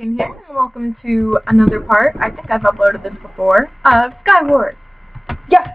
in here, and welcome to another part. I think I've uploaded this before of SkyWars. Yeah!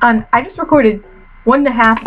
Um, I just recorded one and a half,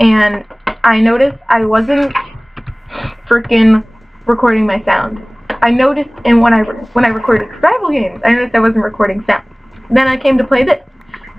and I noticed I wasn't freaking recording my sound. I noticed, and when I when I recorded survival games, I noticed I wasn't recording sound. Then I came to play this,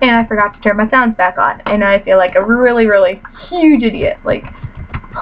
and I forgot to turn my sounds back on, and I feel like a really, really huge idiot. Like,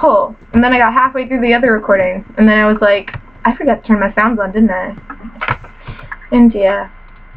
oh. And then I got halfway through the other recording, and then I was like, I forgot to turn my sounds on, didn't I? India.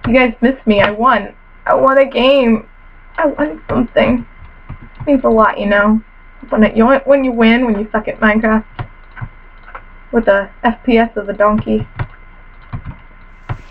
you guys missed me. I won. I won a game. I won something. It means a lot, you know. When it, you when you win when you suck at Minecraft with a FPS of a donkey.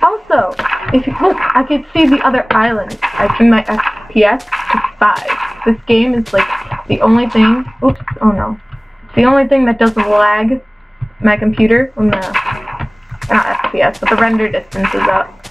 Also, if you look, I could see the other islands. I turned my FPS to 5. This game is like the only thing, oops, oh no. It's the only thing that doesn't lag my computer when the, not FPS, but the render distance is up.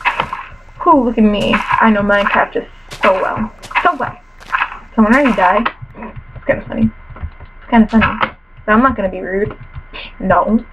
Whew, look at me. I know Minecraft just so well. So well. Someone already died. It's kind of funny. It's kind of funny. But I'm not to be rude. No.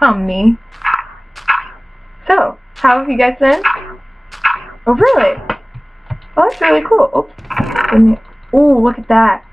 Um, me. So, how have you guys been? Oh, really? Oh, that's really cool. Oops. Oh, look at that.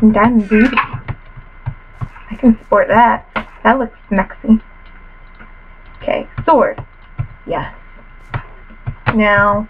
Some diamond booty. I can sport that. That looks mexy. Okay, sword. Yes. Now,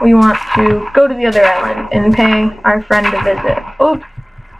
we want to go to the other island and pay our friend a visit. Oops.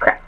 Crap.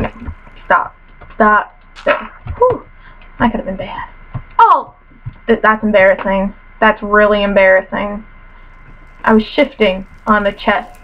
No. Stop. Stop. There. Whew. That could have been bad. Oh! That's embarrassing. That's really embarrassing. I was shifting on the chest.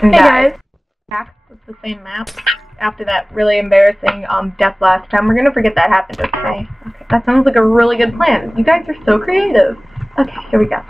Hey died. guys. Back with the same map after that really embarrassing um, death last time. We're going to forget that happened, okay? Okay, that sounds like a really good plan. You guys are so creative. Okay, here we go.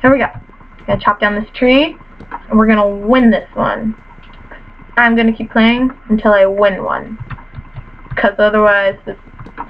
Here we go. I'm going to chop down this tree, and we're going to win this one. I'm going to keep playing until I win one. Because otherwise, it's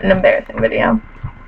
an embarrassing video.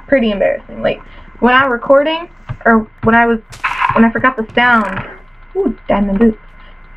Pretty embarrassing. Like, when I'm recording, or when I was, when I forgot the sound, ooh, diamond boots.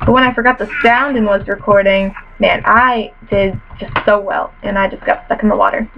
But when I forgot the sound and was recording, man, I did just so well, and I just got stuck in the water.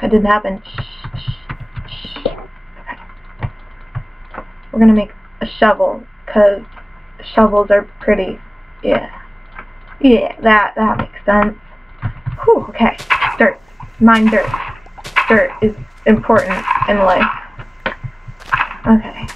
That didn't happen. We're gonna make a shovel, because shovels are pretty. Yeah. Yeah, that, that makes sense. Whew, okay. Dirt. Mine dirt. Dirt is important in life. Okay.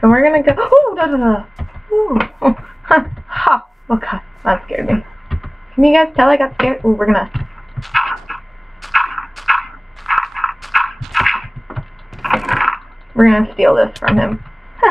So we're gonna go. Da da da. Ooh. Oh, ha. Oh god, that scared me. Can you guys tell I got scared? Ooh, we're gonna... We're gonna steal this from him.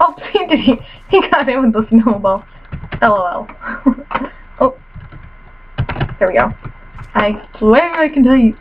oh, he? He got in with the snowball. LOL. oh. There we go. I swear I can tell you.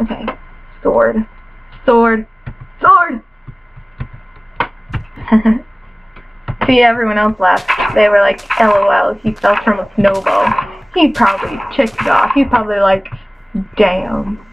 Okay. Sword. Sword. Sword! See, everyone else laughed. They were like, LOL, he fell from a snowball. He probably chicked off. He's probably like, damn.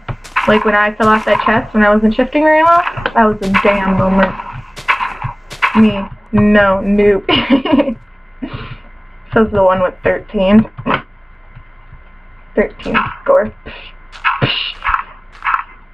Like when I fell off that chest when I wasn't shifting very well, that was a damn moment. Me, no, nope. Says the one with 13. 13 score.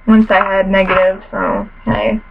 Once I had negative, so, hey.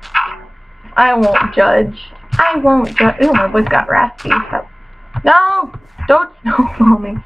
I won't judge. I won't judge. Ooh, my voice got raspy. So. No! Don't snowball me.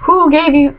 Who gave you...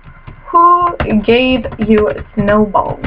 Who gave you snowballs?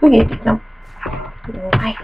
Who gave you snow... Why?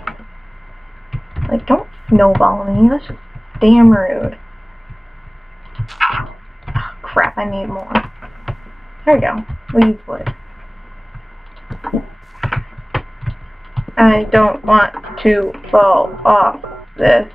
Like, don't snowball me. That's just damn rude. Oh, crap, I need more. There we go. We'll use wood. I don't want to fall off this.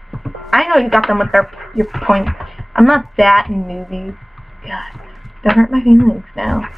I know you got them with their your points. I'm not that newbie. God, don't hurt my feelings now.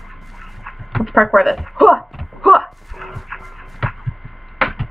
Let's parkour this. Hua! Hua!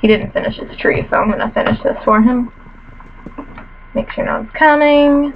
He didn't finish his tree, so I'm gonna finish this for him. Make sure no one's coming.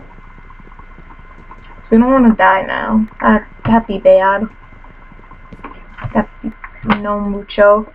We don't want to die now. That, that'd be bad. That'd be no mucho.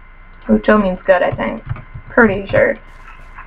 Mucho means good, I think. Pretty sure.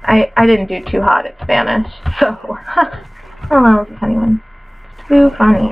I, I didn't do too hot at Spanish, so... oh, that was a funny one. Too funny.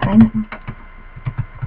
I know.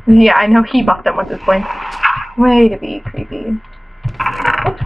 Yeah, I know he buffed him at this point. Way to be creepy. Oops.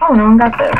Oh, no one got this.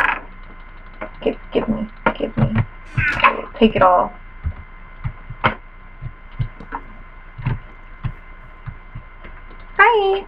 Give, give me. Give me. Take it all. Hi!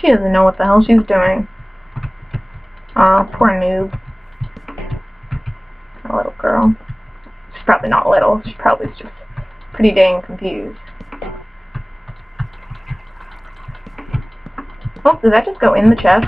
She doesn't know what the hell she's doing. Aw, poor noob. A little girl. She's probably not little. She probably is just pretty dang confused. Oh, did that just go in the chest?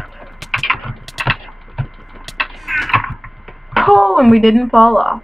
Oh, and we didn't fall off.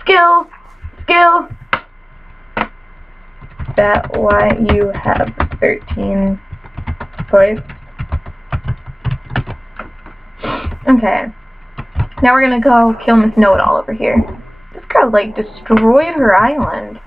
Skill! Skill! That why you have 13 points. Okay. Now we're gonna go kill Miss Know-It-All over here. This girl, like, destroyed her island.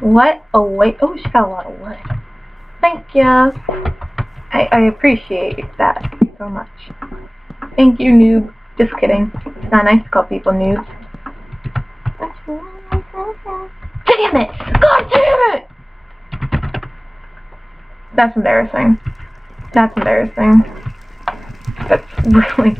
What a waste. Oh, she got a lot of wood. Thank you. I, I appreciate that so much. Thank you, noob. Just kidding. It's not nice to call people noobs. Damn it! God damn it! That's embarrassing. That's embarrassing. That's really,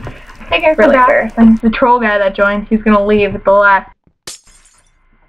Hey guys, really back. The troll guy that joined, he's gonna leave at the last.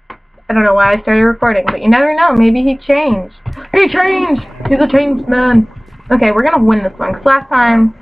I don't know why I started recording, but you never know. Maybe he changed. He changed! He's a changed man. Okay, we're gonna win this one, because last time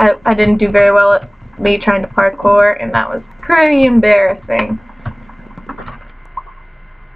I, I didn't do very well at me trying to parkour, and that was pretty embarrassing.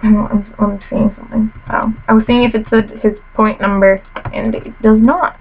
I'm, I'm, I'm seeing something. Oh, I was seeing if it said his point number, and it does not.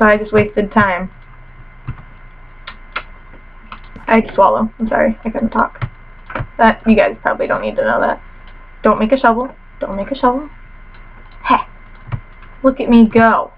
So I just wasted time. I had to swallow. I'm sorry. I couldn't talk. That you guys probably don't need to know that. Don't make a shovel. Don't make a shovel. Heh. Look at me go.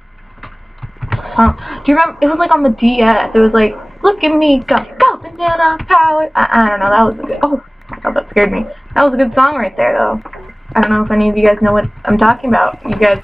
Huh. Do you remember? It was like on the DS. It was like, look at me go, go banana power. I, I don't know. That was a good. Oh, God, that scared me. That was a good song right there, though. I don't know if any of you guys know what I'm talking about. You guys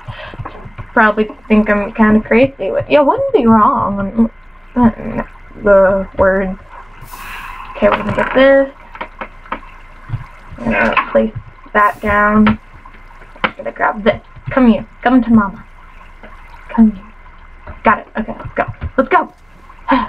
probably think I'm kind of crazy. But yeah, wouldn't be wrong. Um, The words. Okay, we're gonna get this. I'm gonna place that down. I'm gonna grab this. Come here. Come to mama. Come here. Got it. Okay, let's go. Let's go.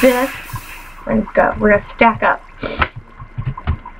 This. We're gonna go. We're gonna stack up.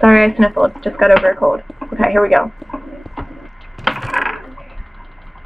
Sorry, I sniffled. Just got over a cold. Okay, here we go.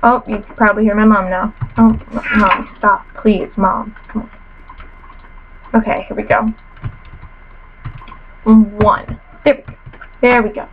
Oh, you can probably hear my mom now. Oh, mom, stop, please, mom. Come on. Okay, here we go. One. There we go. There we go.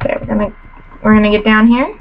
Okay, we're gonna we're gonna get down here.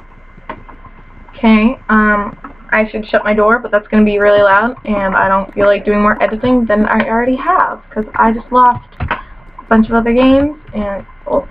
Okay, um, I should shut my door, but that's gonna be really loud, and I don't feel like doing more editing than I already have, because I just lost a bunch of other games, and, oh,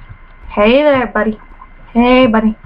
hey there, buddy. Hey, buddy.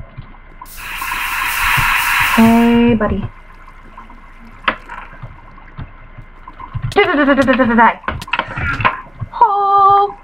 Hey, buddy. Ho!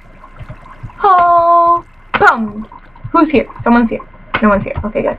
Ho! Boom! Who's here? Someone's here. No one's here. Okay, good.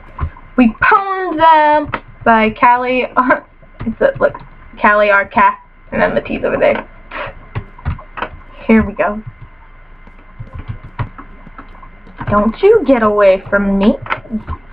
We pwned them by Callie. it's a look, Callie our cat, and then the T's over there. Here we go. Don't you get away from me,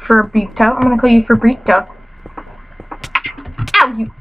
Fabrito. I'm gonna call you Fabrito. Ow, you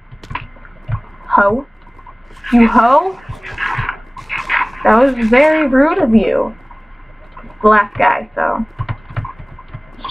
hoe. You hoe? That was very rude of you. The last guy, so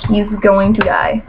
he's going to die.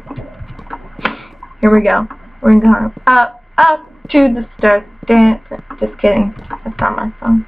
Here we go. We're gonna up, up to the stars. Dance. Just kidding. That's not my song.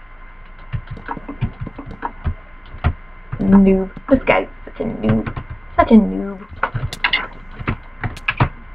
Noob. This guy's such a noob. Such a noob.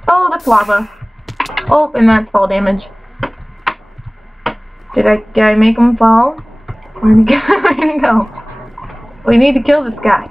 Oh, that's lava. Oh, and that's fall damage. Did I did I make him fall? Where'd he go? We need to kill this guy.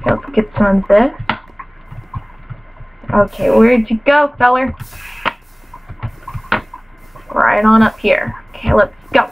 Okay, let's get some of this. Okay, where'd you go, feller? Right on up here. Okay, let's go.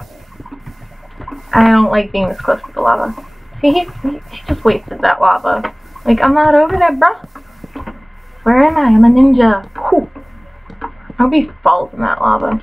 I don't like being this close to the lava. See, he, he, just wasted that lava. Like, I'm not over there, bro. Where am I? I'm a ninja. Whew. I hope he falls in that lava.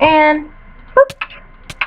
And boop,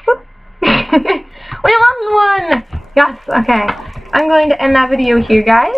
boop. we won one. Yes. Okay. I'm going to end that video here, guys.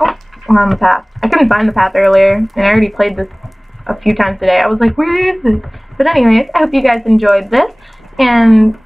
Oh, we're on the path. I couldn't find the path earlier, and I already played this a few times today. I was like, where is this? But anyways, I hope you guys enjoyed this, and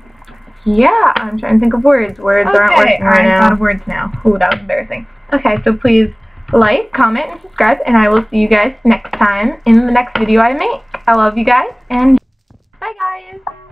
yeah, I'm trying to think of words. Words Okay, aren't working right now. I'm out of words now. Ooh, that was embarrassing. Okay, so please like, comment, and subscribe, and I will see you guys next time in the next video I make. I love you guys, and Bye guys!